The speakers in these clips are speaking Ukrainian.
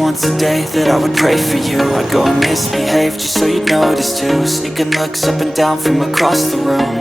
once a day that I would pray for you. I'd go and misbehave just so you'd notice too. Sneaking looks up and down from across the room.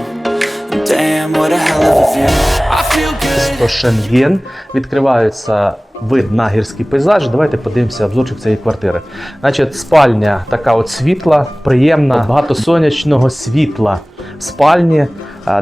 Damn, what a hell of a view. I feel good. Шенген? Відкривається вид на гірський пейзаж. Давайте подивимося обзорчик цієї квартири. Значить, спальня така от світла, приємна, багато сонячного світла. В спальні,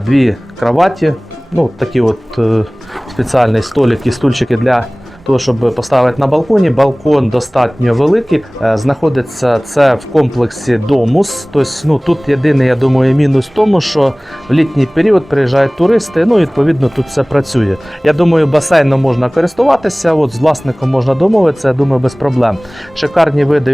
дві кроваті, ну такі от е, спеціальні столики, стульчики для того, щоб поставити на балконі. Балкон достатньо великий. Е, Знаходиться це в комплексі Домус. Тобто, ну тут єдиний, я думаю, мінус в тому, що в літній період приїжджають туристи. Ну, відповідно, тут все працює. Я думаю, басейном можна користуватися. От з власником можна домовитися. Я думаю, без проблем. Шикарні види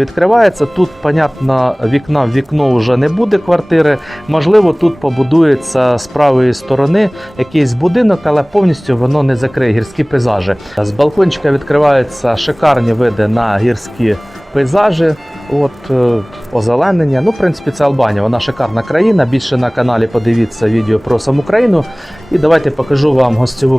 відкриваються. Тут, понятно, вікна в вікно вже не буде квартири. Можливо, тут побудується з правої сторони якийсь будинок, але повністю воно не закриє гірські пейзажі. З балкончика відкриваються шикарні види на гірські пейзажі. От е, озеленення. Ну, в принципі, це Албанія, вона шикарна країна. Більше на каналі подивіться відео про саму країну. І давайте покажу вам гостьову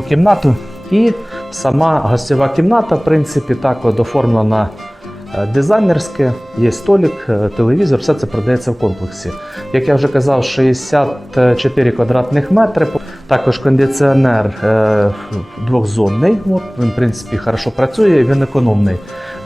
кімнату. І сама гостьова кімната, в принципі, так от оформлена е, дизайнерське, є столик, е, телевізор, все це продається в комплексі. Як я вже казав, 64 квадратних метри. Також кондиціонер е, двохзонний. Він, в принципі, хорошо працює, він економний.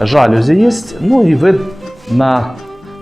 Жалюзі є, ну і вид на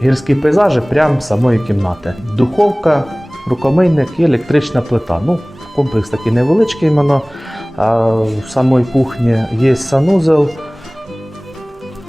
гірські пейзажі прямо з самої кімнати. Духовка, рукомийник і електрична плита. Ну, комплекс такий невеличкий іменно. В самої кухні є санузел,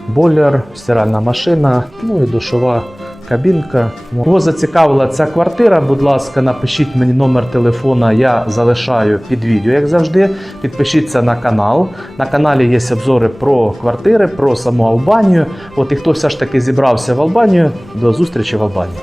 бойлер, стиральна машина, ну і душова кабінка. Кого зацікавила ця квартира, будь ласка, напишіть мені номер телефона, я залишаю під відео, як завжди. Підпишіться на канал. На каналі є обзори про квартири, про саму Албанію. От і хто все ж таки зібрався в Албанію, до зустрічі в Албанії.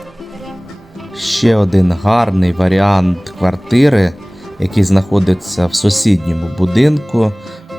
Ще один гарний варіант квартири, який знаходиться в сусідньому будинку.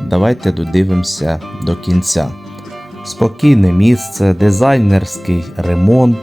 Давайте додивимося до кінця. Спокійне місце, дизайнерський ремонт,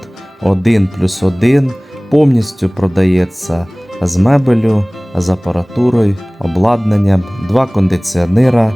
1 плюс 1, повністю продається з мебелю, з апаратурою, обладнанням, два кондиціонера,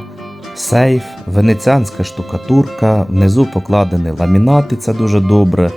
сейф, венеціанська штукатурка, внизу покладені ламінати, це дуже добре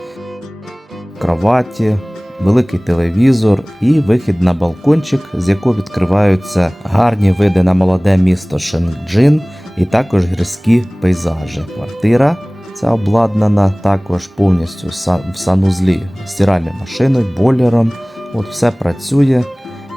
кроваті, великий телевізор і вихід на балкончик, з якого відкриваються гарні види на молоде місто Шенджин і також гірські пейзажі. Квартира ця обладнана також повністю в санузлі стиральною машиною, бойлером. От все працює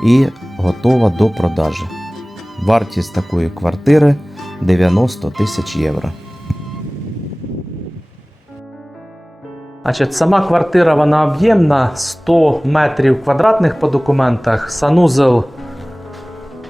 і готова до продажі. Вартість такої квартири 90 тисяч євро. Значить, сама квартира вона об'ємна 100 метрів квадратних по документах. Санузел,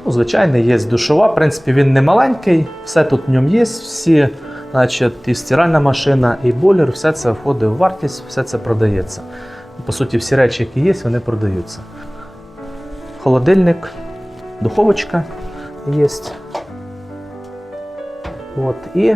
ну, звичайно, є душова. В принципі, він не маленький, все тут в ньому є. Всі, значить, і стиральна машина, і бойлер, все це входить в вартість, все це продається. По суті, всі речі, які є, вони продаються. Холодильник, духовочка є. От, і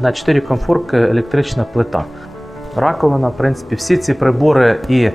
на 4 комфорки електрична плита раковина. В принципі, всі ці прибори і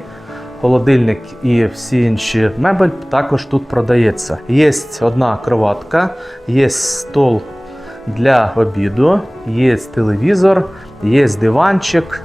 холодильник, і всі інші мебель також тут продається. Є одна кроватка, є стол для обіду, є телевізор, є диванчик.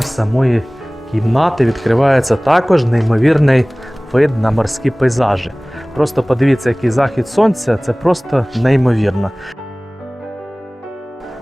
З самої кімнати відкривається також неймовірний вид на морські пейзажі. Просто подивіться, який захід сонця, це просто неймовірно.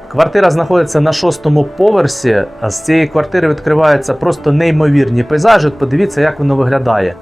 Квартира знаходиться на шостому поверсі. а З цієї квартири відкриваються просто неймовірні пейзажі. От подивіться, як воно виглядає.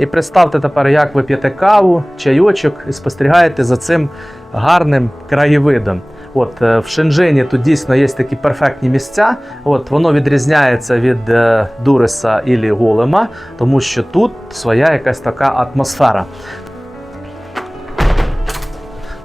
І представте тепер, як ви п'єте каву, чайочок і спостерігаєте за цим гарним краєвидом. От е, в Шенжені тут дійсно є такі перфектні місця. От воно відрізняється від е, Дуреса і Голема, тому що тут своя якась така атмосфера.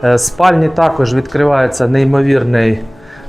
Е, спальні також відкривається неймовірний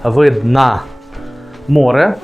вид на море.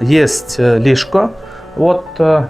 Є ліжко, от е,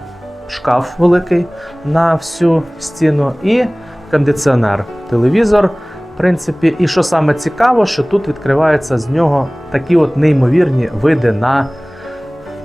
шкаф великий на всю стіну і кондиціонер, телевізор. В принципі, і що саме цікаво, що тут відкриваються з нього такі от неймовірні види на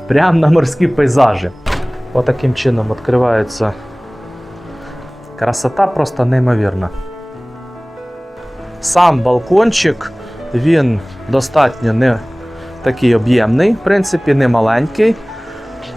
прямо на морські пейзажі. Отаким чином відкривається красота просто неймовірна. Сам балкончик він достатньо не такий об'ємний, в принципі, не маленький.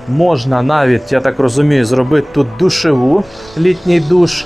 Можна навіть, я так розумію, зробити тут душеву, літній душ.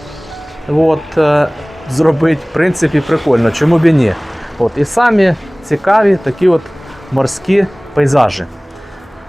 От, е, зробити, в принципі, прикольно, чому б і ні. От, і самі цікаві такі от морські пейзажі.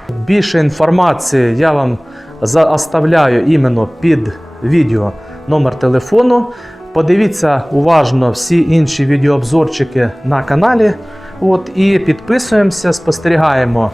Більше інформації я вам заоставляю іменно під відео номер телефону. Подивіться уважно всі інші відеообзорчики на каналі. От, і підписуємося, спостерігаємо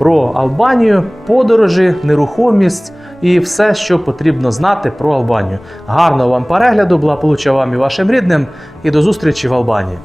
про Албанію, подорожі, нерухомість і все, що потрібно знати про Албанію. Гарного вам перегляду, благополуччя вам і вашим рідним, і до зустрічі в Албанії.